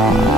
Bye.